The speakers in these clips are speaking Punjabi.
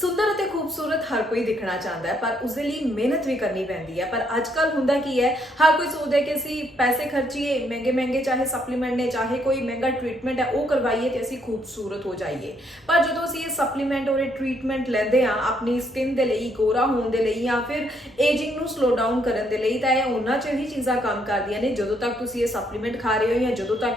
ਸੁੰਦਰ ਅਤੇ ਖੂਬਸੂਰਤ ਹਰ ਕੋਈ ਦਿਖਣਾ ਚਾਹੁੰਦਾ ਹੈ, ਪਰ ਉਸ ਦੇ ਲਈ ਮਿਹਨਤ ਵੀ ਕਰਨੀ ਪੈਂਦੀ ਹੈ। ਪਰ ਅੱਜ ਕੱਲ ਹੁੰਦਾ ਕੀ ਹੈ, ਹਰ ਕੋਈ ਸੋਚਦਾ ਹੈ ਕਿ ਅਸੀਂ ਪੈਸੇ ਖਰਚੀਏ, ਮਹਿੰਗੇ ਮਹਿੰਗੇ ਚਾਹੇ ਸਪਲੀਮੈਂਟ ਨੇ, ਚਾਹੇ ਕੋਈ ਮਹਿੰਗਾ ਟ੍ਰੀਟਮੈਂਟ ਹੈ, ਉਹ ਕਰਵਾਈਏ ਤੇ ਅਸੀਂ ਖੂਬਸੂਰਤ ਹੋ ਜਾਈਏ। ਪਰ ਜਦੋਂ ਅਸੀਂ ਇਹ ਸਪਲੀਮੈਂਟ ਔਰ ਇਹ ਟ੍ਰੀਟਮੈਂਟ ਲੈਂਦੇ ਆ ਆਪਣੀ ਸਕਿਨ ਦੇ ਲਈ, ਗੋਰਾ ਹੋਣ ਦੇ ਲਈ ਜਾਂ ਫਿਰ ਏਜਿੰਗ ਨੂੰ ਸਲੋ ਡਾਊਨ ਕਰਨ ਦੇ ਲਈ, ਤਾਂ ਇਹ ਉਹਨਾਂ ਚ ਹੀ ਚੀਜ਼ਾਂ ਕੰਮ ਕਰਦੀਆਂ ਨੇ, ਜਦੋਂ ਤੱਕ ਤੁਸੀਂ ਇਹ ਸਪਲੀਮੈਂਟ ਖਾ ਰਹੇ ਹੋ ਜਾਂ ਜਦੋਂ ਤੱਕ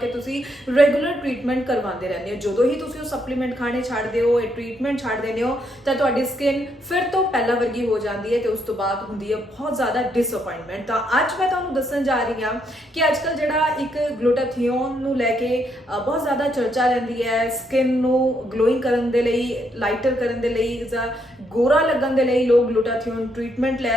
ਕਿ ਤੁਸੀਂ ਰੈਗੂਲਰ ਟ੍ਰੀਟਮੈਂਟ ਕਰਵਾਉਂਦੇ ਰਹਿੰਦੇ ਹੋ। ਜਦੋਂ ਹੀ ਤੁਸੀਂ ਉਹ ਸਪਲੀਮੈਂਟ ਖਾਣੇ ਛੱਡਦੇ ਹੋ, ਇਹ ਟ੍ਰੀਟਮੈਂਟ ਛੱਡ ਦਿੰਦੇ ਹੋ ਤਾਂ ਤੁਹਾਡੀ ਸਕਿਨ ਫਿਰ ਤੋਂ ਪਹਿਲਾਂ ਵਰਗੀ ਹੋ ਜਾਂਦੀ ਹੈ ਤੇ ਉਸ ਤੋਂ ਬਾਅਦ ਹੁੰਦੀ ਹੈ ਬਹੁਤ ਜ਼ਿਆਦਾ ਡਿਸਅਪਾਇੰਟਮੈਂਟ ਤਾਂ ਅੱਜ ਮੈਂ ਤੁਹਾਨੂੰ ਦੱਸਣ ਜਾ ਰਹੀ ਹਾਂ ਕਿ ਅੱਜਕੱਲ ਜਿਹੜਾ ਇੱਕ ਗਲੂਟਾਥੀਓਨ ਨੂੰ ਲੈ ਕੇ ਬਹੁਤ ਜ਼ਿਆਦਾ ਚਰਚਾ ਰਹਿੰਦੀ ਹੈ ਸਕਿਨ ਨੂੰ ਗਲੋਇੰਗ ਕਰਨ ਦੇ ਲਈ ਲਾਈਟਰ ਕਰਨ ਦੇ ਲਈ ਜਾਂ ਗੋਰਾ ਲੱਗਣ ਦੇ ਲਈ ਲੋਕ ਗਲੂਟਾਥੀਓਨ ਟ੍ਰੀਟਮੈਂਟ ਲੈ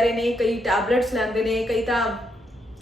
ਰਹੇ ਨੇ, ਕਈ ਟੈਬਲੇਟਸ ਲੈਂਦੇ ਨੇ, ਕਈ ਤਾਂ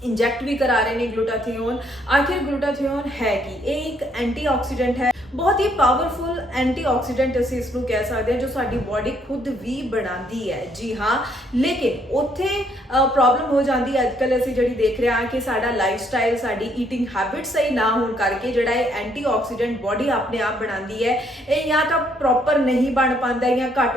ਇੰਜੈਕਟ ਵੀ ਕਰਾ ਰਹੇ ਨੇ ਗਲੂਟਾਥੀਓਨ ਆਖਿਰ ਗਲੂਟਾਥੀਓਨ ਹੈ ਕੀ? ਇਹ ਇੱਕ ਐਂਟੀਆਕਸੀਡੈਂਟ ਹੈ। ਬਹੁਤ ਹੀ ਪਾਵਰਫੁਲ ਐਂਟੀਆਕਸੀਡੈਂਟ ਅਸੀਂ ਇਸ ਨੂੰ ਕਹਿ ਸਕਦੇ ਹਾਂ, ਜੋ ਸਾਡੀ ਬਾਡੀ ਖੁਦ ਵੀ ਬਣਾਉਂਦੀ ਹੈ। ਜੀ ਹਾਂ, ਲੇਕਿਨ ਉੱਥੇ ਪ੍ਰੋਬਲਮ ਹੋ ਜਾਂਦੀ ਹੈ। ਅੱਜਕੱਲ ਅਸੀਂ ਜਿਹੜੀ ਦੇਖ ਰਹੇ ਹਾਂ ਕਿ ਸਾਡਾ ਲਾਈਫ ਸਟਾਈਲ ਸਾਡੀ ਈਟਿੰਗ ਹੈਬਿਟ ਸਹੀ ਨਾ ਹੋਣ ਕਰਕੇ ਜਿਹੜਾ ਇਹ ਐਂਟੀਆਕਸੀਡੈਂਟ ਬਾਡੀ ਆਪਣੇ ਆਪ ਬਣਾਉਂਦੀ ਹੈ, ਇਹ ਜਾਂ ਤਾਂ ਪ੍ਰੋਪਰ ਨਹੀਂ ਬਣ ਪਾਉਂਦਾ, ਜਾਂ ਘੱਟ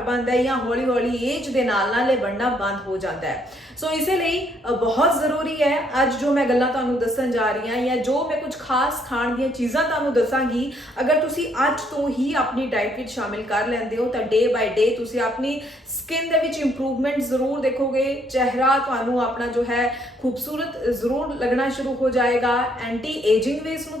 ਬਣਦਾ, ਜਾਂ ਹੌਲੀ ਹੌਲੀ ਏਜ ਦੇ ਨਾਲ ਨਾਲ ਇਹ ਬਣਨਾ ਬੰਦ ਹੋ ਜਾਂਦਾ ਹੈ। ਸੋ ਇਸੇ ਲਈ ਬਹੁਤ ਜ਼ਰੂਰੀ ਹੈ ਅੱਜ ਜੋ ਮੈਂ ਗੱਲਾਂ ਤੁਹਾਨੂੰ ਦੱਸਣ ਜਾ ਰਹੀ ਹਾਂ ਜਾਂ ਜੋ ਮੈਂ ਕੁਝ ਖਾਸ ਖਾਣ ਦੀਆਂ ਚੀਜ਼ਾਂ ਤੁਹਾਨੂੰ ਦੱਸਾਂਗੀ, ਅਗਰ ਤੁਸੀਂ ਅੱਜ ਤੋਂ ਹੀ ਆਪਣੀ ਡਾਈਟ ਵਿੱਚ ਸ਼ਾਮਿਲ ਕਰ ਲੈਂਦੇ ਹੋ, ਤਾਂ ਡੇ ਬਾਈ ਡੇ ਤੁਸੀਂ ਆਪਣੀ ਸਕਿਨ ਦੇ ਵਿੱਚ ਇੰਪਰੂਵਮੈਂਟ ਜ਼ਰੂਰ ਦੇਖੋਗੇ। ਚਿਹਰਾ ਤੁਹਾਨੂੰ ਆਪਣਾ ਜੋ ਹੈ ਖੂਬਸੂਰਤ ਜ਼ਰੂਰ ਲੱਗਣਾ ਸ਼ੁਰੂ ਹੋ ਜਾਏਗਾ। ਐਂਟੀ ਏਜਿੰਗ ਵੇਸ ਨੂੰ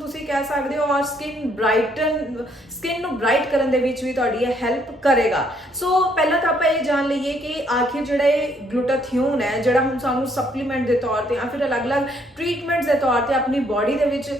ਤੁਸੀਂ ਕਹਿ ਸਕਦੇ ਹੋ ਔਰ ਸਕਿਨ ਬ੍ਰਾਈਟਨ ਸਕਿਨ ਨੂੰ ਬ੍ਰਾਈਟ ਕਰਨ ਦੇ ਵਿੱਚ ਵੀ ਤੁਹਾਡੀ ਇਹ ਹੈਲਪ ਕਰੇਗਾ। ਸੋ ਪਹਿਲਾਂ ਤਾਂ ਆਪਾਂ ਇਹ ਜਾਣ ਲਈਏ ਕਿ ਆਖਿਰ ਜਿਹੜਾ ਇਹ ਗਲੂਟਾਥਿਓਨ ਹੈ, ਜਿਹੜਾ ਹੁਣ ਸਾਨੂੰ ਸਪਲੀਮੈਂਟ ਦੇ ਤੌਰ ਤੇ ਜਾਂ ਫਿਰ ਅਲੱਗ ਅਲੱਗ-ਅਲੱਗ ਟ੍ਰੀਟਮੈਂਟਸ ਦੇ ਤੌਰ ਤੇ ਆਪਣੀ ਬਾਡੀ ਦੇ ਵਿੱਚ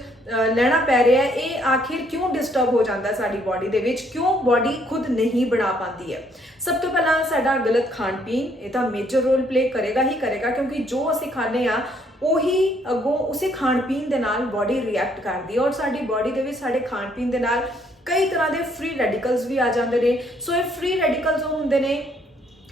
ਲੈਣਾ ਪੈ ਰਿਹਾ ਹੈ। ਇਹ ਆਖਿਰ ਕਿਉਂ ਡਿਸਟਰਬ ਹੋ ਜਾਂਦਾ ਸਾਡੀ ਬਾਡੀ ਦੇ ਵਿੱਚ? ਕਿਉਂ ਬਾਡੀ ਖੁਦ ਨਹੀਂ ਬਣਾ ਪਾਉਂਦੀ ਹੈ? ਸਭ ਤੋਂ ਪਹਿਲਾਂ ਸਾਡਾ ਗਲਤ ਖਾਣ ਪੀਣ, ਇਹ ਤਾਂ ਮੇਜਰ ਰੋਲ ਪਲੇ ਕਰੇਗਾ ਹੀ ਕਰੇਗਾ, ਕਿਉਂਕਿ ਜੋ ਅਸੀਂ ਖਾਂਦੇ ਆ ਉਹੀ ਅੱਗੋਂ ਉਸੇ ਖਾਣ ਪੀਣ ਦੇ ਨਾਲ ਬਾਡੀ ਰਿਐਕਟ ਕਰਦੀ ਹੈ। ਔਰ ਸਾਡੀ ਬਾਡੀ ਦੇ ਵਿੱਚ ਸਾਡੇ ਖਾਣ ਪੀਣ ਦੇ ਨਾਲ ਕਈ ਤਰ੍ਹਾਂ ਦੇ ਫ੍ਰੀ ਰੈਡੀਕਲਸ ਵੀ ਆ ਜਾਂਦੇ ਨੇ। ਸੋ ਇਹ ਫ੍ਰੀ ਰੈਡੀਕਲਸ ਉਹ ਹੁੰਦੇ ਨੇ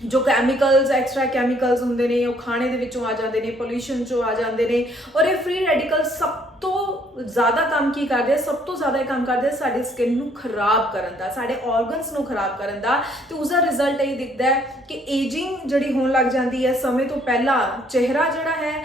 ਜੋ ਕੈਮੀਕਲਸ ਐਕਸਟਰਾ ਕੈਮੀਕਲਸ ਹੁੰਦੇ ਨੇ, ਉਹ ਖਾਣੇ ਦੇ ਵਿੱਚੋਂ ਆ ਜਾਂਦੇ ਨੇ ਪੋਲੂਸ਼ਨ ਚੋਂ ਆ ਜਾਂਦੇ ਨੇ, ਔਰ ਇਹ ਫ੍ਰੀ ਰੈਡੀਕਲ ਸਭ ਤੋਂ ਜ਼ਿਆਦਾ ਕੰਮ ਕੀ ਕਰਦੇ ਆ? ਸਭ ਤੋਂ ਜ਼ਿਆਦਾ ਇਹ ਕੰਮ ਕਰਦੇ ਆ ਸਾਡੀ ਸਕਿਨ ਨੂੰ ਖਰਾਬ ਕਰਨ ਦਾ, ਸਾਡੇ ਆਰਗਨਸ ਨੂੰ ਖਰਾਬ ਕਰਨ ਦਾ। ਤੇ ਉਸ ਦਾ ਰਿਜ਼ਲਟ ਇਹ ਦਿਖਦਾ ਹੈ ਕਿ ਏਜਿੰਗ ਜਿਹੜੀ ਹੋਣ ਲੱਗ ਜਾਂਦੀ ਹੈ, ਸਮੇਂ ਤੋਂ ਪਹਿਲਾਂ ਚਿਹਰਾ ਜਿਹੜਾ ਹੈ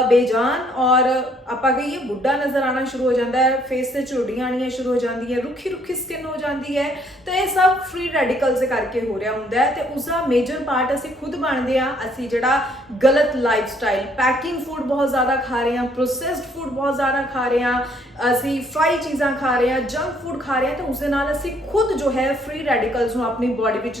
ਬੇਜਾਨ ਔਰ ਆਪਾਂ ਕਹੀਏ ਬੁੱਢਾ ਨਜ਼ਰ ਆਣਾ ਸ਼ੁਰੂ ਹੋ ਜਾਂਦਾ ਹੈ ਫੇਸ ਤੇ ਝੁਰੜੀਆਂ ਆਣੀਆਂ ਸ਼ੁਰੂ ਹੋ ਜਾਂਦੀਆਂ ਰੁੱਖੀ ਰੁੱਖੀ ਸਕਿਨ ਹੋ ਜਾਂਦੀ ਹੈ। ਤੇ ਇਹ ਸਭ ਫ੍ਰੀ ਰੈਡੀਕਲਸ ਦੇ ਕਰਕੇ ਹੋ ਰਿਹਾ ਹੁੰਦਾ ਹੈ ਤੇ ਉਸ ਦਾ ਮੇਜਰ ਪਾਰਟ ਅਸੀਂ ਖੁਦ ਬਣਦੇ ਆ ਅਸੀਂ ਜਿਹੜਾ ਗਲਤ ਲਾਈਫ ਸਟਾਈਲ ਪੈਕਿੰਗ ਫੂਡ ਬਹੁਤ ਜ਼ਿਆਦਾ ਖਾ ਰਹੇ ਹਾਂ ਪ੍ਰੋਸੈਸਡ ਫੂਡ ਬਹੁਤ ਜ਼ਿਆਦਾ ਖਾ ਰਹੇ ਹਾਂ ਅਸੀਂ ਫਰਾਈ ਚੀਜ਼ਾਂ ਖਾ ਰਹੇ ਹਾਂ ਜੰਕ ਫੂਡ ਖਾ ਰਹੇ ਹਾਂ, ਤਾਂ ਉਸ ਦੇ ਨਾਲ ਅਸੀਂ ਖੁਦ ਜੋ ਹੈ ਫ੍ਰੀ ਰੈਡੀਕਲਸ ਨੂੰ ਆਪਣੀ ਬਾਡੀ ਵਿੱਚ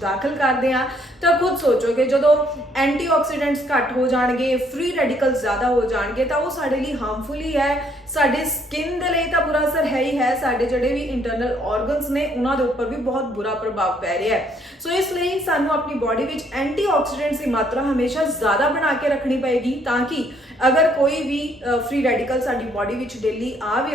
ਦਾਖਲ ਕਰਦੇ ਹਾਂ। ਤਾਂ ਖੁਦ ਸੋਚੋਗੇ ਜਦੋਂ ਐਂਟੀਆਕਸੀਡੈਂਟਸ ਘੱਟ ਹੋ ਜਾਣਗੇ ਫ੍ਰੀ ਰੈਡੀਕਲ ਜ਼ਿਆਦਾ ਹੋ ਜਾਣਗੇ, ਤਾਂ ਉਹ ਸਾਡੇ ਲਈ ਹਾਰਮਫੁਲ ਹੀ ਹੈ। ਸਾਡੇ ਸਕਿਨ ਦੇ ਲਈ ਤਾਂ ਬੁਰਾ ਅਸਰ ਹੈ ਹੀ ਹੈ। ਸਾਡੇ ਜਿਹੜੇ ਵੀ ਇੰਟਰਨਲ ਆਰਗਨਸ ਨੇ, ਉਹਨਾਂ ਦੇ ਉੱਪਰ ਵੀ ਬਹੁਤ ਬੁਰਾ ਪ੍ਰਭਾਵ ਪੈ ਰਿਹਾ ਹੈ। ਸੋ ਇਸ ਲਈ ਸਾਨੂੰ ਆਪਣੀ ਬਾਡੀ ਵਿੱਚ ਐਂਟੀਆਕਸੀਡੈਂਟਸ ਦੀ ਮਾਤਰਾ ਹਮੇਸ਼ਾ ਜ਼ਿਆਦਾ ਬਣਾ ਕੇ ਰੱਖਣੀ ਪਏਗੀ, ਤਾਂ ਕਿ ਅਗਰ ਕੋਈ ਵੀ ਫ੍ਰੀ ਰੈਡੀਕਲ ਸਾਡੀ ਬਾਡੀ ਵਿੱਚ ਡੇਲੀ ਆ ਵੀ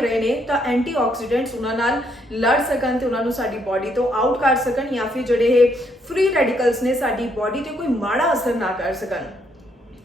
ਰਹੇ ਨੇ, ਤਾਂ ਐਂਟੀਆਕਸੀਡੈਂਟਸ ਉਹਨਾਂ ਨਾਲ ਲੜ ਸਕਣ ਤੇ ਉਹਨਾਂ ਨੂੰ ਸਾਡੀ ਬਾਡੀ ਤੋਂ ਆਊਟ ਕਰ ਸਕਣ ਜਾਂ ਫਿਰ ਜਿਹੜੇ ਇਹ ਫ੍ਰੀ ਰੈਡੀਕਲਸ ਨੇ ਸਾਡੀ ਬਾਡੀ ਤੇ ਕੋਈ ਮਾੜਾ ਅਸਰ ਨਾ ਕਰ ਸਕਣ।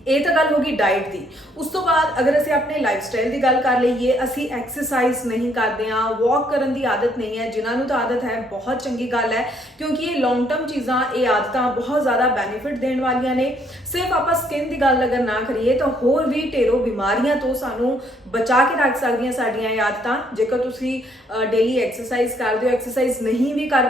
ਇਹ ਤਾਂ ਗੱਲ ਹੋ ਗਈ ਡਾਈਟ ਦੀ। ਉਸ ਤੋਂ ਬਾਅਦ ਅਗਰ ਅਸੀਂ ਆਪਣੇ ਲਾਈਫਸਟਾਈਲ ਦੀ ਗੱਲ ਕਰ ਲਈਏ, ਅਸੀਂ ਐਕਸਰਸਾਈਜ਼ ਨਹੀਂ ਕਰਦੇ ਆ ਵਾਕ ਕਰਨ ਦੀ ਆਦਤ ਨਹੀਂ ਹੈ, ਜਿਨ੍ਹਾਂ ਨੂੰ ਤਾਂ ਆਦਤ ਹੈ, ਬਹੁਤ ਚੰਗੀ ਗੱਲ ਹੈ, ਕਿਉਂਕਿ ਇਹ ਲੌਂਗ ਟਰਮ ਚੀਜ਼ਾਂ, ਇਹ ਆਦਤਾਂ ਬਹੁਤ ਜ਼ਿਆਦਾ ਬੈਨੀਫਿਟ ਦੇਣ ਵਾਲੀਆਂ ਨੇ। ਸਿਰਫ ਆਪਾਂ ਸਕਿਨ ਦੀ ਗੱਲ ਅਗਰ ਨਾ ਕਰੀਏ, ਤਾਂ ਹੋਰ ਵੀ ਢੇਰੋਂ ਬਿਮਾਰੀਆਂ ਤੋਂ ਸਾਨੂੰ ਬਚਾ ਕੇ ਰੱਖ ਸਕਦੀਆਂ ਸਾਡੀਆਂ ਇਹ ਆਦਤਾਂ। ਜੇਕਰ ਤੁਸੀਂ ਡੇਲੀ ਐਕਸਰਸਾਈਜ਼ ਕਰਦੇ ਹੋ ਐਕਸਰਸਾਈਜ਼ ਨਹੀਂ ਵੀ ਕਰ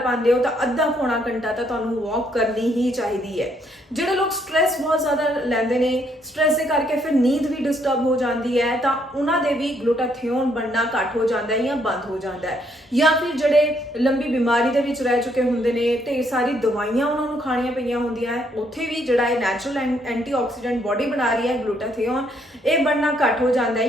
ਪਾਉਂਦੇ ਹੋ, ਤਾਂ ਅੱਧਾ ਪੌਣਾ ਘੰਟਾ ਤਾਂ ਤੁਹਾਨੂੰ ਵਾਕ ਕਰਨੀ ਹੀ ਚਾਹੀਦੀ ਹੈ। ਜਿਹੜੇ ਲੋਕ ਸਟ्रेस ਬਹੁਤ ਜ਼ਿਆਦਾ ਲੈਂਦੇ ਨੇ ਸਟ्रेस ਦੇ ਕਰਕੇ ਫਿਰ ਨੀਂਦ ਵੀ ਡਿਸਟਰਬ ਹੋ ਜਾਂਦੀ ਹੈ, ਤਾਂ ਉਹਨਾਂ ਦੇ ਵੀ ਗਲੂਟਾਥਿਓਨ ਬਣਨਾ ਘੱਟ ਹੋ ਜਾਂਦਾ ਹੈ ਜਾਂ ਬੰਦ ਹੋ ਜਾਂਦਾ ਹੈ। ਜਾਂ ਫਿਰ ਜਿਹੜੇ ਲੰਬੀ ਬਿਮਾਰੀ ਦੇ ਵਿੱਚ ਰਹਿ ਚੁੱਕੇ ਹੁੰਦੇ ਨੇ, ਢੇਰ ਸਾਰੀ ਦਵਾਈਆਂ ਉਹਨਾਂ ਨੂੰ ਖਾਣੀਆਂ ਪਈਆਂ ਹੁੰਦੀਆਂ ਹੈ, ਉੱਥੇ ਵੀ ਜਿਹੜਾ ਇਹ ਨੈਚੁਰਲ ਐਂਟੀਆਕਸੀਡੈਂਟ ਬਾਡੀ ਬਣਾ ਰਹੀ ਹੈ ਗਲੂਟਾਥਿਓਨ ਇਹ ਬਣਨਾ ਘੱਟ ਹੋ ਜਾਂਦਾ ਹੈ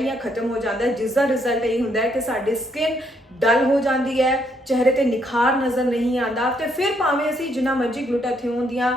ਜਾਂ ਖਤਮ ਹੋ ਜਾਂਦਾ ਹੈ। ਜਿਸ ਦਾ ਰਿਜ਼ਲਟ ਇਹ ਹੁੰਦਾ ਹੈ ਕਿ ਸਾਡੀ ਸਕਿਨ ਡਲ ਹੋ ਜਾਂਦੀ ਹੈ ਚਿਹਰੇ ਤੇ ਨਿਖਾਰ ਨਜ਼ਰ ਨਹੀਂ ਆਉਂਦਾ ਤੇ ਫਿਰ ਭਾਵੇਂ ਅਸੀਂ ਜਿੰਨਾ ਮਰਜ਼ੀ ਗਲੂਟਾਥਿਓਨ ਦੀਆਂ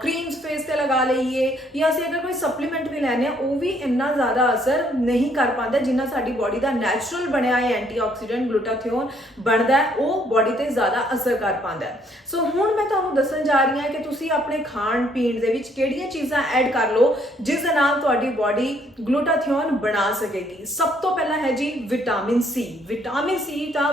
ਕਰੀਮਸ ਫੇਸ ਤੇ ਲਗਾ ਲਈਏ ਜਾਂ ਅਸੀਂ ਅਗਰ ਕੋਈ ਸਪਲੀਮੈਂਟ ਵੀ ਲੈਣੇ ਆ ਉਹ ਵੀ ਇੰਨਾ ਜ਼ਿਆਦਾ ਅਸਰ ਨਹੀਂ ਕਰ ਪਾਉਂਦਾ ਜਿੰਨਾ ਸਾਡੀ ਬਾਡੀ ਦਾ ਨੈਚੁਰਲ ਬਣਿਆ ਹੈ ਐਂਟੀਆਕਸੀਡੈਂਟ ਗਲੂਟਾਥਿਓਨ ਬਣਦਾ ਉਹ ਬਾਡੀ ਤੇ ਜ਼ਿਆਦਾ ਅਸਰ ਕਰ ਪਾਉਂਦਾ ਸੋ ਹੁਣ ਮੈਂ ਤੁਹਾਨੂੰ ਦੱਸਣ ਜਾ ਰਹੀ ਹਾਂ ਕਿ ਤੁਸੀਂ ਆਪਣੇ ਖਾਣ ਪੀਣ ਦੇ ਵਿੱਚ ਕਿਹੜੀਆਂ ਚੀਜ਼ਾਂ ਐਡ ਕਰ ਲਓ ਜਿਸ ਦੇ ਨਾਲ ਤੁਹਾਡੀ ਬਾਡੀ ਗਲੂਟਾਥਿਓਨ ਬਣਾ ਸਕੇਗੀ। ਸਭ ਤੋਂ ਪਹਿਲਾਂ ਹੈ ਜੀ ਵਿਟਾਮਿਨ ਸੀ ਵਿਟਾਮਿਨ ਸੀ ਤਾਂ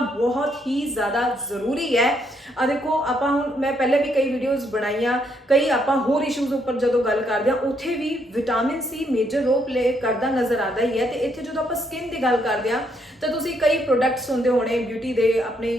ਬਹੁਤ ਹੀ ਜ਼ਿਆਦਾ ਜ਼ਿਆਦਾ ਜ਼ਰੂਰੀ ਹੈ। ਆ ਦੇਖੋ, ਆਪਾਂ ਹੁਣ ਮੈਂ ਪਹਿਲੇ ਵੀ ਕਈ ਵੀਡੀਓਜ਼ ਬਣਾਈਆਂ, ਕਈ ਆਪਾਂ ਹੋਰ ਇਸ਼ੂਜ਼ ਉੱਪਰ ਜਦੋਂ ਗੱਲ ਕਰਦੇ ਆ ਉੱਥੇ ਵੀ vitamin C major role play ਕਰਦਾ ਨਜ਼ਰ ਆਉਂਦਾ ਹੀ ਹੈ। ਤੇ ਇੱਥੇ ਜਦੋਂ ਆਪਾਂ ਸਕਿਨ ਦੀ ਗੱਲ ਕਰਦੇ ਆ ਤਾਂ ਤੁਸੀਂ ਕਈ ਪ੍ਰੋਡਕਟਸ ਹੁੰਦੇ ਹੋਣੇ ਬਿਊਟੀ ਦੇ ਆਪਣੇ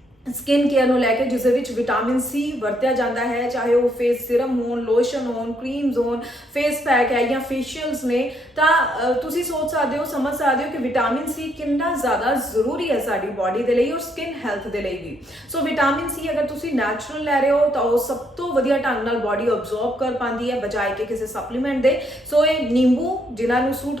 ਸਕਿਨ ਕੇਅਰ ਨੂੰ ਲੈ ਕੇ, ਜਿਸ ਦੇ ਵਿੱਚ ਵਿਟਾਮਿਨ ਸੀ ਵਰਤਿਆ ਜਾਂਦਾ ਹੈ, ਚਾਹੇ ਉਹ ਫੇਸ ਸਿਰਮ ਹੋਣ ਲੋਸ਼ਨ ਹੋਣ ਕਰੀਮਸ ਹੋਣ ਫੇਸ ਪੈਕ ਹੈ ਜਾਂ ਫੇਸ਼ੀਅਲਸ ਨੇ, ਤਾਂ ਤੁਸੀਂ ਸੋਚ ਸਕਦੇ ਹੋ, ਸਮਝ ਸਕਦੇ ਹੋ ਕਿ ਵਿਟਾਮਿਨ ਸੀ ਕਿੰਨਾ ਜ਼ਿਆਦਾ ਜ਼ਰੂਰੀ ਹੈ ਸਾਡੀ ਬਾਡੀ ਦੇ ਲਈ ਔਰ ਸਕਿਨ ਹੈਲਥ ਦੇ ਲਈ ਵੀ। ਸੋ ਵਿਟਾਮਿਨ ਸੀ ਅਗਰ ਤੁਸੀਂ ਨੈਚੁਰਲ ਲੈ ਰਹੇ ਹੋ, ਤਾਂ ਉਹ ਸਭ ਤੋਂ ਵਧੀਆ ਢੰਗ ਨਾਲ ਬਾਡੀ ਅਬਜ਼ੌਰਬ ਕਰ ਪਾਉਂਦੀ ਹੈ, ਬਜਾਏ ਕਿ ਕਿਸੇ ਸਪਲੀਮੈਂਟ ਦੇ। ਸੋ ਇਹ ਨਿੰਬੂ, ਜਿਨ੍ਹਾਂ ਨੂੰ ਸੂਟ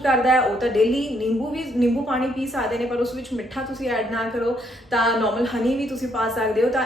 ਕਰਦਾ ਹੈ, ਉਹ ਤਾਂ ਡੇਲੀ ਨਿੰਬੂ ਵੀ, ਨਿੰਬੂ ਪਾਣੀ ਪੀ ਸਕਦੇ ਨੇ, ਪਰ ਉਸ ਵਿੱਚ ਮਿੱਠਾ ਤੁਸੀਂ ਐਡ ਨਾ ਕਰੋ, ਤਾਂ ਨਾਰਮਲ ਹਨੀ ਵੀ ਤੁਸੀਂ ਪਾ ਸਕਦੇ ਹੋ ਤਾਂ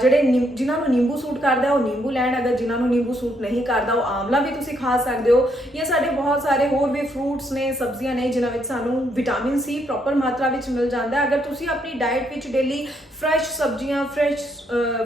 ਜਿਹੜੇ ਨਿੰ- ਜਿਨ੍ਹਾਂ ਨੂੰ ਨਿੰਬੂ ਸੂਟ ਕਰਦਾ ਉਹ ਨਿੰਬੂ ਲੈਣ, ਅਗਰ ਜਿਨ੍ਹਾਂ ਨੂੰ ਨਿੰਬੂ ਸੂਟ ਨਹੀਂ ਕਰਦਾ ਉਹ ਆਮਲਾ ਵੀ ਤੁਸੀਂ ਖਾ ਸਕਦੇ ਹੋ ਇਹ ਸਾਡੇ ਬਹੁਤ ਸਾਰੇ ਹੋਰ ਵੀ ਫਰੂਟਸ ਨੇ, ਸਬਜ਼ੀਆਂ ਨੇ, ਜਿਨ੍ਹਾਂ ਵਿੱਚ ਸਾਨੂੰ ਵਿਟਾਮਿਨ ਸੀ ਪ੍ਰੋਪਰ ਮਾਤਰਾ ਵਿੱਚ ਮਿਲ ਜਾਂਦਾ ਹੈ। ਅਗਰ ਤੁਸੀਂ ਆਪਣੀ ਡਾਈਟ ਵਿੱਚ ਡੇਲੀ ਫਰੈਸ਼ ਸਬਜ਼ੀਆਂ ਫਰੈਸ਼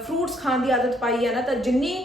ਫਰੂਟਸ ਖਾਣ ਦੀ ਆਦਤ ਪਾਈ ਹੈ ਨਾ, ਤਾਂ ਜਿੰਨੀ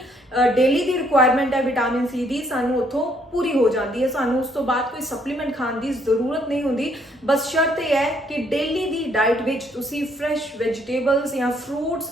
ਡੇਲੀ ਦੀ ਰਿਕੁਆਇਰਮੈਂਟ ਹੈ ਵਿਟਾਮਿਨ ਸੀ ਦੀ, ਸਾਨੂੰ ਉੱਥੋਂ ਪੂਰੀ ਹੋ ਜਾਂਦੀ ਹੈ। ਸਾਨੂੰ ਉਸ ਤੋਂ ਬਾਅਦ ਕੋਈ ਸਪਲੀਮੈਂਟ ਖਾਣ ਦੀ ਜ਼ਰੂਰਤ ਨਹੀਂ ਹੁੰਦੀ। ਬਸ ਸ਼ਰਤ ਇਹ ਹੈ ਕਿ ਡੇਲੀ ਦੀ ਡਾਈਟ ਵਿੱਚ ਤੁਸੀਂ ਫਰੈਸ਼ ਵੈਜੀਟੇਬਲਸ ਜਾਂ ਫਰੂਟਸ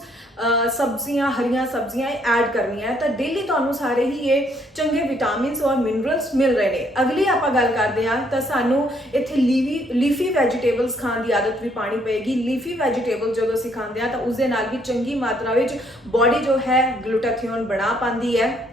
ਸਬਜ਼ੀਆਂ, ਹਰੀਆਂ ਸਬਜ਼ੀਆਂ ਐਡ ਕਰਨੀਆਂ ਹੈ, ਤਾਂ ਡੇਲੀ ਤੁਹਾਨੂੰ ਸਾਰੇ ਹੀ ਇਹ ਚੰਗੇ ਵਿਟਾਮਿਨਸ ਔਰ ਮਿਨਰਲਸ ਮਿਲ ਰਹੇ ਨੇ। ਅਗਲੀ ਆਪਾਂ ਗੱਲ ਕਰਦੇ ਹਾਂ, ਤਾਂ ਸਾਨੂੰ ਇੱਥੇ ਲੀਵੀ ਲੀਫੀ ਵੈਜੀਟੇਬਲਸ ਖਾਣ ਦੀ ਆਦਤ ਵੀ ਪਾਣੀ ਪਏਗੀ। ਲੀਫੀ ਵੈਜੀਟੇਬਲ ਜਦੋਂ ਅਸੀਂ ਖਾਂਦੇ ਹਾਂ, ਤਾਂ ਉਸ ਦੇ ਨਾਲ ਵੀ ਚੰਗੀ ਮਾਤਰਾ ਵਿੱਚ ਬਾਡੀ ਜੋ ਹੈ ਗਲੂਟਾਥਿਓਨ ਬਣਾ ਪਾਉਂਦੀ ਹੈ।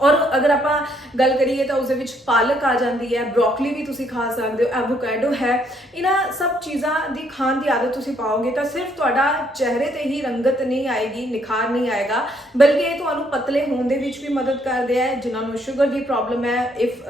ਔਰ ਅਗਰ ਆਪਾਂ ਗੱਲ ਕਰੀਏ ਤਾਂ ਉਸ ਦੇ ਵਿੱਚ ਪਾਲਕ ਆ ਜਾਂਦੀ ਹੈ ਬ੍ਰੋਕਲੀ ਵੀ ਤੁਸੀਂ ਖਾ ਸਕਦੇ ਹੋ ਐਵੋਕੈਡੋ ਹੈ। ਇਹਨਾਂ ਸਭ ਚੀਜ਼ਾਂ ਦੀ ਖਾਣ ਦੀ ਆਦਤ ਤੁਸੀਂ ਪਾਓਗੇ ਤਾਂ ਸਿਰਫ ਤੁਹਾਡਾ ਚਿਹਰੇ ਤੇ ਹੀ ਰੰਗਤ ਨਹੀਂ ਆਏਗੀ ਨਿਖਾਰ ਨਹੀਂ ਆਏਗਾ। ਬਲਕਿ ਇਹ ਤੁਹਾਨੂੰ ਪਤਲੇ ਹੋਣ ਦੇ ਵਿੱਚ ਵੀ ਮਦਦ ਕਰਦੇ ਹੈ ਜਿਨ੍ਹਾਂ ਨੂੰ ਸ਼ੂਗਰ ਦੀ ਪ੍ਰੋਬਲਮ ਹੈ ਇਫ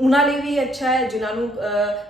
ਉਹਨਾਂ ਲਈ ਵੀ ਅੱਛਾ ਹੈ ਜਿਨ੍ਹਾਂ ਨੂੰ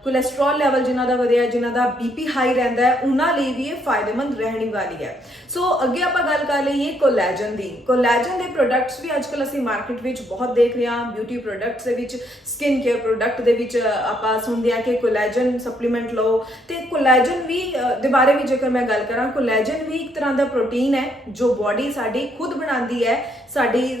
ਕੋਲੇਸਟ੍ਰੋਲ ਲੈਵਲ ਜਿਨ੍ਹਾਂ ਦਾ ਵਧਿਆ ਹੈ, ਜਿਨ੍ਹਾਂ ਦਾ ਬੀਪੀ ਹਾਈ ਰਹਿੰਦਾ ਹੈ ਉਹਨਾਂ ਲਈ ਵੀ ਇਹ ਫਾਇਦੇਮੰਦ ਰਹਿਣੀ ਵਾਲੀ ਹੈ। ਸੋ ਅੱਗੇ ਆਪਾਂ ਗੱਲ ਕਰ ਲਈਏ ਕੋਲੇਜਨ ਦੀ। ਕੋਲੇਜਨ ਦੇ ਪ੍ਰੋਡਕਟਸ ਵੀ ਅੱਜਕੱਲ ਅਸੀਂ ਮਾਰਕੀਟ ਵਿੱਚ ਬਹੁਤ ਦੇਖ ਰਹੇ ਹਾਂ। ਬਿਊਟੀ ਪ੍ਰੋਡਕਟਸ ਦੇ ਵਿੱਚ ਸਕਿਨ ਕੇਅਰ ਪ੍ਰੋਡਕਟ ਦੇ ਵਿੱਚ ਆਪਾਂ ਸੁਣਦੇ ਹਾਂ ਕਿ ਕੋਲੇਜਨ ਸਪਲੀਮੈਂਟ ਲਓ। ਤੇ ਕੋਲੇਜਨ ਵੀ ਦੇ ਬਾਰੇ ਵੀ ਜੇਕਰ ਮੈਂ ਗੱਲ ਕਰਾਂ ਕੋਲੇਜਨ ਵੀ ਇੱਕ ਤਰ੍ਹਾਂ ਦਾ ਪ੍ਰੋਟੀਨ ਹੈ ਜੋ ਬਾਡੀ ਸਾਡੀ ਖੁਦ ਬਣਾਉਂਦੀ ਹੈ। ਸਾਡੀ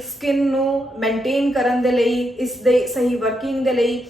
ਸਕਿਨ ਨੂੰ ਮੇਨਟੇਨ ਕਰਨ ਦੇ ਲਈ, ਇਸ ਦੇ ਸਹੀ ਵਰਕਿੰਗ ਦੇ ਲਈ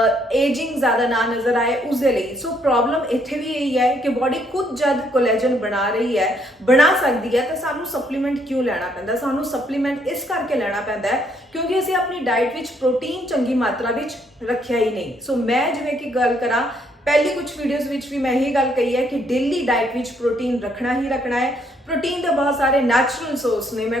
ਏਜਿੰਗ ਜ਼ਿਆਦਾ ਨਾ ਨਜ਼ਰ ਆਏ ਉਸ ਦੇ ਲਈ। ਸੋ ਪ੍ਰੋਬਲਮ ਇੱਥੇ ਵੀ ਇਹੀ ਹੈ ਕਿ ਬਾਡੀ ਖੁਦ ਜਦ ਕੋਲੇਜਨ ਬਣਾ ਰਹੀ ਹੈ, ਬਣਾ ਸਕਦੀ ਹੈ, ਤਾਂ ਸਾਨੂੰ ਸਪਲੀਮੈਂਟ ਕਿਉਂ ਲੈਣਾ ਪੈਂਦਾ? ਸਾਨੂੰ ਸਪਲੀਮੈਂਟ ਇਸ ਕਰਕੇ ਲੈਣਾ ਪੈਂਦਾ ਹੈ ਕਿਉਂਕਿ ਅਸੀਂ ਆਪਣੀ ਡਾਈਟ ਵਿੱਚ ਪ੍ਰੋਟੀਨ ਚੰਗੀ ਮਾਤਰਾ ਵਿੱਚ ਰੱਖਿਆ ਹੀ ਨਹੀਂ। ਸੋ ਮੈਂ ਜਿਵੇਂ ਕਿ ਗੱਲ ਕਰਾਂ ਪਹਿਲੀ ਕੁਝ ਵੀਡੀਓਜ਼ ਵਿੱਚ ਵੀ ਮੈਂ ਇਹ ਗੱਲ ਕਹੀ ਹੈ ਕਿ ਡੇਲੀ ਡਾਈਟ ਵਿੱਚ ਪ੍ਰੋਟੀਨ ਰੱਖਣਾ ਹੀ ਰੱਖਣਾ ਹੈ। ਪ੍ਰੋਟੀਨ ਦੇ ਬਹੁਤ ਸਾਰੇ ਨੈਚੁਰਲ ਸੋਰਸ ਨੇ। ਮੈਂ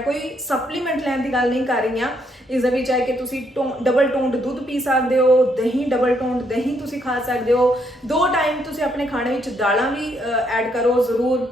ਕੋਈ ਸਪਲੀਮੈਂਟ ਲੈਣ ਦੀ ਗੱਲ ਨਹੀਂ ਕਰ ਰਹੀ ਹਾਂ। ਇਸ ਦੇ ਵਿੱਚ ਹੈ ਕਿ ਤੁਸੀਂ ਡਬਲ ਟੋਨਡ ਦੁੱਧ ਪੀ ਸਕਦੇ ਹੋ, ਦਹੀਂ ਡਬਲ ਟੋਨਡ ਦਹੀਂ ਤੁਸੀਂ ਖਾ ਸਕਦੇ ਹੋ। ਦੋ ਟਾਈਮ ਤੁਸੀਂ ਆਪਣੇ ਖਾਣੇ ਵਿੱਚ ਦਾਲਾਂ ਵੀ ਐਡ ਕਰੋ ਜ਼ਰੂਰ।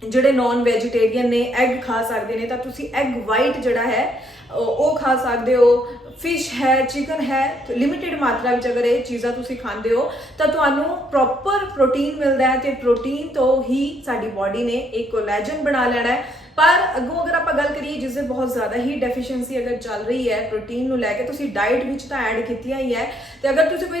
ਜਿਹੜੇ ਨਾਨ ਵੈਜੀਟੇਰੀਅਨ ਨੇ ਐਗ ਖਾ ਸਕਦੇ ਨੇ, ਤਾਂ ਤੁਸੀਂ ਐਗ ਵਾਈਟ ਜਿਹੜਾ ਹੈ ਉਹ ਖਾ ਸਕਦੇ ਹੋ। ਫਿਸ਼ ਹੈ ਚਿਕਨ ਹੈ ਲਿਮਿਟਿਡ ਮਾਤਰਾ ਵਿੱਚ ਅਗਰ ਇਹ ਚੀਜ਼ਾਂ ਤੁਸੀਂ ਖਾਂਦੇ ਹੋ, ਤਾਂ ਤੁਹਾਨੂੰ ਪ੍ਰੋਪਰ ਪ੍ਰੋਟੀਨ ਮਿਲਦਾ ਹੈ ਤੇ ਪ੍ਰੋਟੀਨ ਤੋਂ ਹੀ ਸਾਡੀ ਬਾਡੀ ਨੇ ਇੱਕ ਕੋਲੇਜਨ ਬਣਾ ਲੈਣਾ ਹੈ। ਪਰ ਅੱਗੋਂ ਅਗਰ ਆਪਾਂ ਗੱਲ ਕਰੀਏ ਜਿਸ ਦੇ ਬਹੁਤ ਜ਼ਿਆਦਾ ਹੀ ਡੈਫੀਸ਼ੀਐਂਸੀ ਅਗਰ ਚੱਲ ਰਹੀ ਹੈ ਪ੍ਰੋਟੀਨ ਨੂੰ ਲੈ ਕੇ, ਤੁਸੀਂ ਡਾਈਟ ਵਿੱਚ ਤਾਂ ਐਡ ਕੀਤੀਆਂ ਹੀ ਹੈ। ਤੇ ਅਗਰ ਤੁਸੀਂ ਕੋਈ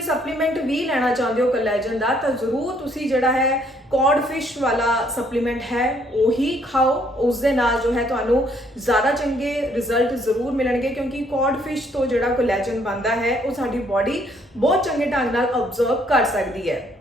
ਸਪਲੀਮੈਂਟ ਵੀ ਲੈਣਾ ਚਾਹੁੰਦੇ ਹੋ ਕੋਲੇਜਨ ਦਾ, ਤਾਂ ਜ਼ਰੂਰ ਤੁਸੀਂ ਜਿਹੜਾ ਹੈ ਕੌਡ ਫਿਸ਼ ਵਾਲਾ ਸਪਲੀਮੈਂਟ ਹੈ, ਉਹੀ ਖਾਓ ਉਸ ਦੇ ਨਾਲ ਜੋ ਹੈ ਤੁਹਾਨੂੰ ਜ਼ਿਆਦਾ ਚੰਗੇ ਰਿਜ਼ਲਟ ਜ਼ਰੂਰ ਮਿਲਣਗੇ ਕਿਉਂਕਿ ਕੌਡ ਫਿਸ਼ ਤੋਂ ਜਿਹੜਾ ਕੋਲੇਜਨ ਬਣਦਾ ਹੈ, ਉਹ ਸਾਡੀ ਬਾਡੀ ਬਹੁਤ ਚੰਗੇ ਢੰਗ ਨਾਲ ਅਬਜ਼ਰਵ ਕਰ ਸਕਦੀ ਹੈ।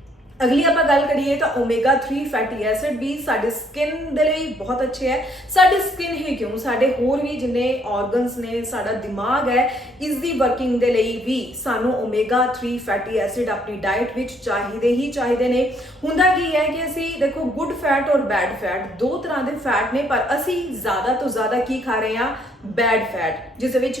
ਅਗਲੀ ਆਪਾਂ ਗੱਲ ਕਰੀਏ ਤਾਂ ਓਮੇਗਾ 3 ਫੈਟੀ ਐਸਿਡ ਵੀ ਸਾਡੇ ਸਕਿਨ ਦੇ ਲਈ ਬਹੁਤ ਅੱਛੇ ਹੈ। ਸਾਡੀ ਸਕਿਨ ਹੀ ਕਿਉਂ? ਸਾਡੇ ਹੋਰ ਵੀ ਜਿੰਨੇ ਆਰਗਨਸ ਨੇ, ਸਾਡਾ ਦਿਮਾਗ ਹੈ ਇਸ ਦੀ ਵਰਕਿੰਗ ਦੇ ਲਈ ਵੀ ਸਾਨੂੰ ਓਮੇਗਾ 3 ਫੈਟੀ ਐਸਿਡ ਆਪਣੀ ਡਾਈਟ ਵਿੱਚ ਚਾਹੀਦੇ ਹੀ ਚਾਹੀਦੇ ਨੇ। ਹੁੰਦਾ ਕੀ ਹੈ ਕਿ ਅਸੀਂ ਦੇਖੋ ਗੁੱਡ ਫੈਟ ਔਰ ਬੈਡ ਫੈਟ ਦੋ ਤਰ੍ਹਾਂ ਦੇ ਫੈਟ ਨੇ, ਪਰ ਅਸੀਂ ਜ਼ਿਆਦਾ ਤੋਂ ਜ਼ਿਆਦਾ ਕੀ ਖਾ ਰਹੇ ਹਾਂ? ਬੈਡ ਫੈਟ ਜਿਸ ਵਿੱਚ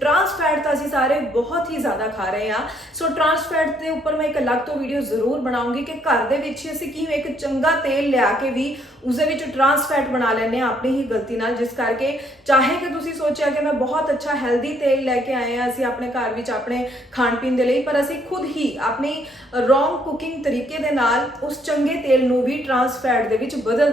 ਟਰਾਂਸ ਫੈਟ ਤਾਂ ਅਸੀਂ ਸਾਰੇ ਬਹੁਤ ਹੀ ਜ਼ਿਆਦਾ ਖਾ ਰਹੇ ਹਾਂ। ਸੋ ਟਰਾਂਸ ਫੈਟ ਦੇ ਉੱਪਰ ਮੈਂ ਇੱਕ ਅਲੱਗ ਤੋਂ ਵੀਡੀਓ ਜ਼ਰੂਰ ਬਣਾਉਂਗੀ ਕਿ ਘਰ ਦੇ ਵਿੱਚ ਹੀ ਅਸੀਂ ਕਿਵੇਂ ਇੱਕ ਚੰਗਾ ਤੇਲ ਲਿਆ ਕੇ ਵੀ ਉਸ ਦੇ ਵਿੱਚ ਟਰਾਂਸ ਫੈਟ ਬਣਾ ਲੈਂਦੇ ਹਾਂ ਆਪਣੀ ਹੀ ਗਲਤੀ ਨਾਲ। ਜਿਸ ਕਰਕੇ ਚਾਹੇ ਕਿ ਤੁਸੀਂ ਸੋਚਿਆ ਕਿ ਮੈਂ ਬਹੁਤ ਅੱਛਾ ਹੈਲਦੀ ਤੇਲ ਲੈ ਕੇ ਆਏ ਹਾਂ ਅਸੀਂ ਆਪਣੇ ਘਰ ਵਿੱਚ ਆਪਣੇ ਖਾਣ ਪੀਣ ਦੇ ਲਈ, ਪਰ ਅਸੀਂ ਖੁਦ ਹੀ ਆਪਣੀ ਰੋਂਗ ਕੁਕਿੰਗ ਤਰੀਕੇ ਦੇ ਨਾਲ ਉਸ ਚੰਗੇ ਤੇਲ ਨੂੰ ਵੀ ਟਰਾਂਸ ਫੈਟ ਦੇ ਵਿੱਚ ਬਦਲ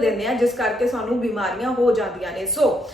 ਦਿੰਦੇ ਹਾਂ, ਜਿਸ ਕਰਕੇ ਸਾਨੂੰ ਬਿਮਾਰੀਆਂ ਹੋ ਜਾਂਦੀਆਂ ਨੇ। ਸੋ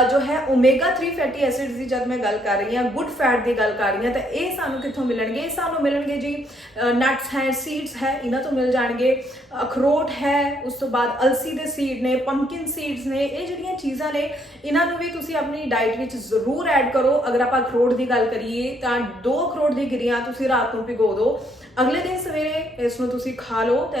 ਜੋ ਹੈ ਓਮੇਗਾ 3 ਫੈਟੀ ਐਸਿਡਸ ਦੀ ਜਦ ਮੈਂ ਗੱਲ ਕਰ ਰਹੀ ਹਾਂ ਗੁੱਡ ਫੈਟ ਦੀ ਗੱਲ ਕਰ ਰਹੀ ਹਾਂ, ਤਾਂ ਇਹ ਸਾਨੂੰ ਕਿੱਥੋਂ ਮਿਲਣਗੇ? ਇਹ ਸਾਨੂੰ ਮਿਲਣਗੇ ਜੀ ਨਟਸ ਹੈ ਸੀਡਸ ਹੈ, ਇਹਨਾਂ ਤੋਂ ਮਿਲ ਜਾਣਗੇ। ਅਖਰੋਟ ਹੈ, ਉਸ ਤੋਂ ਬਾਅਦ ਅਲਸੀ ਦੇ ਸੀਡ ਨੇ ਪੰਪਕਿਨ ਸੀਡਸ ਨੇ, ਇਹ ਜਿਹੜੀਆਂ ਚੀਜ਼ਾਂ ਨੇ, ਇਹਨਾਂ ਨੂੰ ਵੀ ਤੁਸੀਂ ਆਪਣੀ ਡਾਈਟ ਵਿੱਚ ਜ਼ਰੂਰ ਐਡ ਕਰੋ। ਅਗਰ ਆਪਾਂ ਅਖਰੋਟ ਦੀ ਗੱਲ ਕਰੀਏ, ਤਾਂ ਦੋ ਅਖਰੋਟ ਦੀ ਗਿਰੀਆਂ ਤੁਸੀਂ ਰਾਤ ਨੂੰ ਭਿਗੋ ਦਿਓ। ਅਗਲੇ ਦਿਨ ਸਵੇਰੇ ਇਸ ਨੂੰ ਤੁਸੀਂ ਖਾ ਲਓ, ਤਾਂ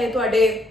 ਇਹ ਤੁਹਾਡੇ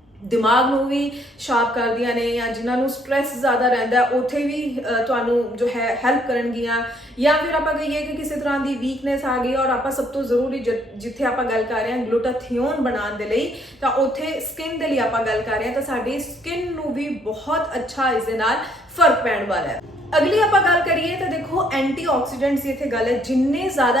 ਦਿਮਾਗ ਨੂੰ ਵੀ ਸ਼ਾਰਪ ਕਰਦੀਆਂ ਨੇ ਜਾਂ ਜਿਨ੍ਹਾਂ ਨੂੰ ਸਟ्रेस ਜ਼ਿਆਦਾ ਰਹਿੰਦਾ ਹੈ, ਉੱਥੇ ਵੀ ਤੁਹਾਨੂੰ ਜੋ ਹੈ ਹੈਲਪ ਕਰਨਗੀਆਂ। ਜਾਂ ਫਿਰ ਆਪਾਂ ਕਹੀਏ ਕਿ ਕਿਸੇ ਤਰ੍ਹਾਂ ਦੀ ਵੀਕਨੈਸ ਆ ਗਈ ਔਰ ਆਪਾਂ ਸਭ ਤੋਂ ਜ਼ਰੂਰੀ ਜ- ਜਿੱਥੇ ਆਪਾਂ ਗੱਲ ਕਰ ਰਹੇ ਹਾਂ ਗਲੂਟਾਥਿਓਨ ਬਣਾਉਣ ਦੇ ਲਈ ਤਾਂ ਉੱਥੇ ਸਕਿਨ ਦੇ ਲਈ ਆਪਾਂ ਗੱਲ ਕਰ ਰਹੇ ਹਾਂ ਤਾਂ ਸਾਡੀ ਸਕਿਨ ਨੂੰ ਵੀ ਬਹੁਤ ਅੱਛਾ ਇਸ ਦੇ ਨਾਲ ਫ਼ਰਕ ਪੈਣ ਵਾਲਾ ਹੈ। ਅਗਲੀ ਆਪਾਂ ਗੱਲ ਕਰੀਏ ਤਾਂ ਦੇਖੋ ਐਂਟੀਆਕਸੀਡੈਂਟਸ ਦੀ ਇੱਥੇ ਗੱਲ ਹੈ, ਜਿੰਨੇ ਜ਼ਿਆਦਾ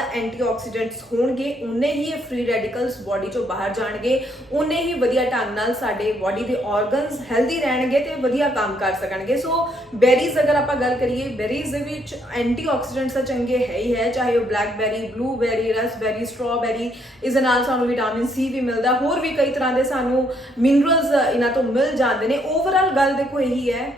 ਐਂਟੀਆਕਸੀਡੈਂਟਸ ਹੋਣਗੇ ਉਨੇ ਹੀ ਇਹ ਫ੍ਰੀ ਰੈਡੀਕਲਸ ਬਾਡੀ ਚੋਂ ਬਾਹਰ ਜਾਣਗੇ ਉਨੇ ਹੀ ਵਧੀਆ ਢੰਗ ਨਾਲ ਸਾਡੇ ਬਾਡੀ ਦੇ ਆਰਗਨਸ ਹੈਲਦੀ ਰਹਿਣਗੇ ਤੇ ਵਧੀਆ ਕੰਮ ਕਰ ਸਕਣਗੇ। ਸੋ ਬੈਰੀਜ਼ ਅਗਰ ਆਪਾਂ ਗੱਲ ਕਰੀਏ ਬੈਰੀਜ਼ ਦੇ ਵਿੱਚ ਐਂਟੀਆਕਸੀਡੈਂਟਸ ਤਾਂ ਚੰਗੇ ਹੈ ਹੀ ਹੈ, ਚਾਹੇ ਉਹ ਬਲੈਕਬੈਰੀ ਬਲੂਬੈਰੀ ਰਸਬੈਰੀ ਸਟ੍ਰਾਬੈਰੀ ਇਸ ਦੇ ਨਾਲ ਸਾਨੂੰ ਵਿਟਾਮਿਨ ਸੀ ਵੀ ਮਿਲਦਾ, ਹੋਰ ਵੀ ਕਈ ਤਰ੍ਹਾਂ ਦੇ ਸਾਨੂੰ ਮਿਨਰਲਸ ਇਹਨਾਂ ਤੋਂ ਮਿਲ ਜਾਂਦੇ ਨੇ। ਓਵਰਆਲ ਗੱਲ ਦੇਖੋ ਇਹੀ ਹੈ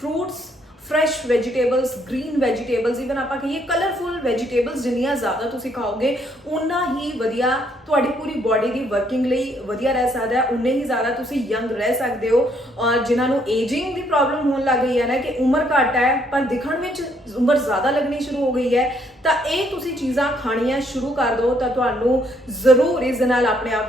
fruits fresh vegetables green vegetables even ਆਪਾਂ ਕਹੀਏ ਕਲਰਫੁਲ ਵੈਜੀਟੇਬਲਸ ਜਿੰਨੀਆਂ ਜ਼ਿਆਦਾ ਤੁਸੀਂ ਖਾਓਗੇ ਉਨਾ ਹੀ ਵਧੀਆ ਤੁਹਾਡੀ ਪੂਰੀ ਬਾਡੀ ਦੀ ਵਰਕਿੰਗ ਲਈ ਵਧੀਆ ਰਹਿ ਸਕਦਾ ਹੈ ਉਨੇ ਹੀ ਜ਼ਿਆਦਾ ਤੁਸੀਂ ਯੰਗ ਰਹਿ ਸਕਦੇ ਹੋ। ਔਰ ਜਿਨ੍ਹਾਂ ਨੂੰ ਏਜਿੰਗ ਦੀ ਪ੍ਰੋਬਲਮ ਹੋਣ ਲੱਗ ਗਈ ਹੈ ਨਾ ਕਿ ਉਮਰ ਘੱਟ ਹੈ, ਪਰ ਦਿਖਣ ਵਿੱਚ ਉਮਰ ਜ਼ਿਆਦਾ ਲੱਗਣੀ ਸ਼ੁਰੂ ਹੋ ਗਈ ਹੈ, ਤਾਂ ਇਹ ਤੁਸੀਂ ਚੀਜ਼ਾਂ ਖਾਣੀਆਂ ਸ਼ੁਰੂ ਕਰ ਦਿਓ ਤਾਂ ਤੁਹਾਨੂੰ ਜ਼ਰੂਰ ਇਸ ਦੇ ਨਾਲ ਆਪਣੇ ਆਪ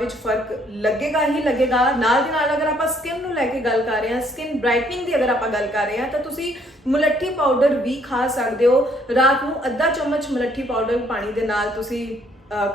ਵਿੱਚ ਫ਼ਰਕ ਲੱਗੇਗਾ ਹੀ ਲੱਗੇਗਾ। ਨਾਲ ਦੀ ਨਾਲ ਅਗਰ ਆਪਾਂ ਸਕਿਨ ਨੂੰ ਲੈ ਕੇ ਗੱਲ ਕਰ ਰਹੇ ਹਾਂ ਸਕਿਨ ਬ੍ਰਾਈਟਨਿੰਗ ਦੀ ਅਗਰ ਆਪਾਂ ਗੱਲ ਕਰ ਰਹੇ ਹਾਂ, ਤਾਂ ਤੁਸੀਂ ਮੁਲੱਠੀ ਪਾਊਡਰ ਵੀ ਖਾ ਸਕਦੇ ਹੋ। ਰਾਤ ਨੂੰ ਅੱਧਾ ਚਮਚ ਮਲੱਠੀ ਪਾਊਡਰ ਪਾਣੀ ਦੇ ਨਾਲ ਤੁਸੀਂ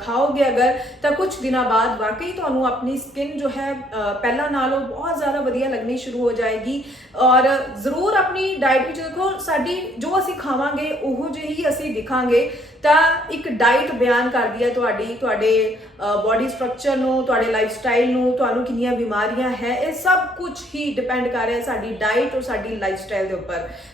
ਖਾਓਗੇ ਅਗਰ ਤਾਂ ਕੁਝ ਦਿਨਾਂ ਬਾਅਦ ਵਾਕਈ ਤੁਹਾਨੂੰ ਆਪਣੀ ਸਕਿਨ ਜੋ ਹੈ ਅ, ਪਹਿਲਾਂ ਨਾਲੋਂ ਬਹੁਤ ਜ਼ਿਆਦਾ ਵਧੀਆ ਲੱਗਣੀ ਸ਼ੁਰੂ ਹੋ ਜਾਏਗੀ। ਔਰ ਜ਼ਰੂਰ ਆਪਣੀ ਡਾਈਟ ਵਿੱਚ ਦੇਖੋ ਸਾਡੀ ਜੋ ਅਸੀਂ ਖਾਵਾਂਗੇ ਉਹੋ ਜਿਹੀ ਹੀ ਅਸੀਂ ਦਿਖਾਂਗੇ। ਤਾਂ ਇੱਕ ਡਾਈਟ ਬਿਆਨ ਕਰਦੀ ਹੈ ਤੁਹਾਡੀ, ਤੁਹਾਡੇ ਬਾਡੀ ਸਟਰਕਚਰ ਨੂੰ, ਤੁਹਾਡੇ ਲਾਈਫ ਸਟਾਈਲ ਨੂੰ, ਤੁਹਾਨੂੰ ਕਿੰਨੀਆਂ ਬਿਮਾਰੀਆਂ ਹੈ, ਇਹ ਸਭ ਕੁਝ ਹੀ ਡਿਪੈਂਡ ਕਰ ਰਿਹਾ ਸਾਡੀ ਡਾਈਟ ਔਰ ਸਾਡੀ ਲਾਈਫ ਸਟਾਈਲ ਦੇ ਉੱਪਰ।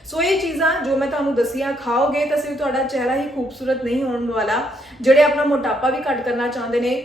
ਸੋ ਇਹ ਚੀਜ਼ਾਂ ਜੋ ਮੈਂ ਤੁਹਾਨੂੰ ਦੱਸੀਆਂ, ਖਾਓਗੇ ਤਾਂ ਸਿਰਫ ਤੁਹਾਡਾ ਚਿਹਰਾ ਹੀ ਖੂਬਸੂਰਤ ਨਹੀਂ ਹੋਣ ਵਾਲਾ। ਜਿਹੜੇ ਆਪਣਾ ਮੋਟਾਪਾ ਵੀ ਘੱਟ ਕਰਨਾ ਚਾਹੁੰਦੇ ਨੇ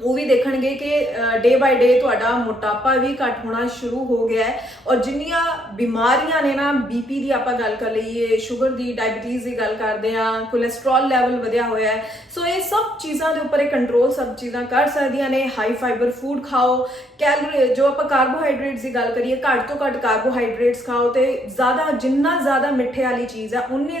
ਉਹ ਵੀ ਦੇਖਣਗੇ ਕਿ ਡੇ ਬਾਈ ਡੇ ਤੁਹਾਡਾ ਮੋਟਾਪਾ ਵੀ ਘੱਟ ਹੋਣਾ ਸ਼ੁਰੂ ਹੋ ਗਿਆ ਹੈ। ਔਰ ਜਿੰਨੀਆਂ ਬਿਮਾਰੀਆਂ ਨੇ ਨਾ ਬੀਪੀ ਦੀ ਆਪਾਂ ਗੱਲ ਕਰ ਲਈਏ, ਸ਼ੂਗਰ ਦੀ ਡਾਇਬੀਟੀਜ਼ ਦੀ ਗੱਲ ਕਰਦੇ ਆ ਕੋਲੇਸਟ੍ਰੋਲ ਲੈਵਲ ਵਧਿਆ ਹੋਇਆ ਹੈ। ਸੋ ਇਹ ਸਭ ਚੀਜ਼ਾਂ ਦੇ ਉੱਪਰ ਇਹ ਕੰਟਰੋਲ ਸਭ ਚੀਜ਼ਾਂ ਕਰ ਸਕਦੀਆਂ ਨੇ। ਹਾਈ ਫਾਈਬਰ ਫੂਡ ਖਾਓ ਕੈਲਰੀ ਜੋ ਆਪਾਂ ਕਾਰਬੋਹਾਈਡਰੇਟਸ ਦੀ ਗੱਲ ਕਰੀਏ, ਘੱਟ ਤੋਂ ਘੱਟ ਕਾਰਬੋਹਾਈਡਰੇਟਸ ਖਾਓ ਤੇ ਜ਼ਿਆਦਾ, ਜਿੰਨਾ ਜ਼ਿਆਦਾ ਮਿੱਠੇ ਵਾਲੀ ਚੀਜ਼ ਹੈ, ਉਨੇ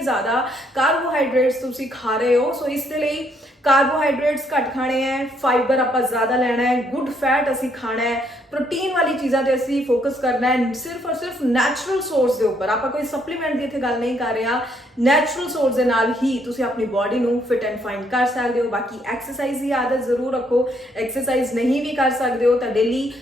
ਜ਼ਿਆਦਾ ਕਾਰਬੋਹਾਈਡਰੇਟਸ ਤੁਸੀਂ ਖਾ ਰਹੇ ਹੋ। ਸੋ ਇਸ ਦੇ ਲਈ ਕਾਰਬੋਹਾਈਡਰੇਟਸ ਘੱਟ ਖਾਣੇ ਹੈ ਫਾਈਬਰ ਆਪਾਂ ਜ਼ਿਆਦਾ ਲੈਣਾ ਹੈ ਗੁੱਡ ਫੈਟ ਅਸੀਂ ਖਾਣਾ ਹੈ ਪ੍ਰੋਟੀਨ ਵਾਲੀ ਚੀਜ਼ਾਂ ਤੇ ਅਸੀਂ ਫੋਕਸ ਕਰਨਾ ਹੈ ਸਿਰਫ ਔਰ ਸਿਰਫ ਨੈਚੁਰਲ ਸੋਰਸ ਦੇ ਉੱਪਰ। ਆਪਾਂ ਕੋਈ ਸਪਲੀਮੈਂਟ ਦੀ ਇੱਥੇ ਗੱਲ ਨਹੀਂ ਕਰ ਰਹੇ ਹਾਂ ਨੈਚੁਰਲ ਸੋਰਸ ਦੇ ਨਾਲ ਹੀ ਤੁਸੀਂ ਆਪਣੀ ਬਾਡੀ ਨੂੰ ਫਿਟ ਐਂਡ ਫਾਈਨ ਕਰ ਸਕਦੇ ਹੋ। ਬਾਕੀ ਐਕਸਰਸਾਈਜ਼ ਦੀ ਆਦਤ ਜ਼ਰੂਰ ਰੱਖੋ। ਐਕਸਰਸਾਈਜ਼ ਨਹੀਂ ਵੀ ਕਰ ਸਕਦੇ ਹੋ ਤਾਂ ਡੇਲੀ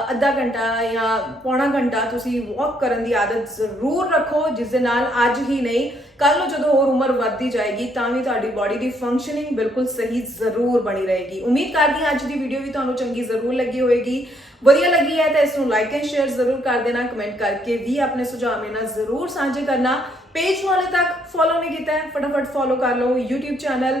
ਅੱਧਾ ਘੰਟਾ ਜਾਂ ਪੌਣਾ ਘੰਟਾ ਤੁਸੀਂ ਵਾਕ ਕਰਨ ਦੀ ਆਦਤ ਜ਼ਰੂਰ ਰੱਖੋ ਜਿਸ ਦੇ ਨਾਲ ਅੱਜ ਹੀ ਨਹੀਂ ਕੱਲ ਨੂੰ ਜਦੋਂ ਹੋਰ ਉਮਰ ਵੱਧਦੀ ਜਾਏਗੀ, ਤਾਂ ਵੀ ਤੁਹਾਡੀ ਬਾਡੀ ਦੀ ਫੰਕਸ਼ਨਿੰਗ ਬਿਲਕੁਲ ਸਹੀ ਜ਼ਰੂਰ ਬਣੀ ਰਹੇਗੀ। ਉਮੀਦ ਕਰਦੀ ਹਾਂ ਅੱਜ ਦੀ ਵੀਡੀਓ ਵੀ ਤੁਹਾਨੂੰ ਚੰਗੀ ਜ਼ਰੂਰ ਲੱਗੀ ਹੋਵੇਗੀ ਵਧੀਆ ਲੱਗੀ ਹੈ ਤਾਂ ਇਸ ਨੂੰ ਲਾਈਕ ਐਂਡ ਸ਼ੇਅਰ ਜ਼ਰੂਰ ਕਰ ਦੇਣਾ ਕਮੈਂਟ ਕਰਕੇ ਵੀ ਆਪਣੇ ਸੁਝਾਅ ਮੇਰੇ ਨਾਲ ਜ਼ਰੂਰ ਸਾਂਝੇ ਕਰਨਾ। ਪੇਜ ਨੂੰ ਹਾਲੇ ਤੱਕ ਫੋਲੋ ਨਹੀਂ ਕੀਤਾ ਹੈ, ਫਟਾਫਟ ਫੋਲੋ ਕਰ ਲਓ। YouTube channel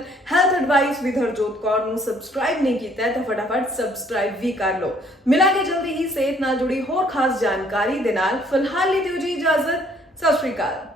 health advice with Harjot Kaur ਨੂੰ ਸਬਸਕ੍ਰਾਈਬ ਨਹੀਂ ਕੀਤਾ ਹੈ, ਤਾਂ ਫਟਾਫਟ ਸਬਸਕ੍ਰਾਈਬ ਵੀ ਕਰ ਲਓ। ਮਿਲਾਂਗੇ ਜਲਦੀ ਹੀ, ਸਿਹਤ ਨਾਲ ਜੁੜੀ ਹੋਰ ਖਾਸ ਜਾਣਕਾਰੀ ਦੇ ਨਾਲ। ਫਿਲਹਾਲ ਲਈ ਦਿਓ ਜੀ ਇਜਾਜ਼ਤ। ਸਤਿ ਸ਼੍ਰੀ ਅਕਾਲ।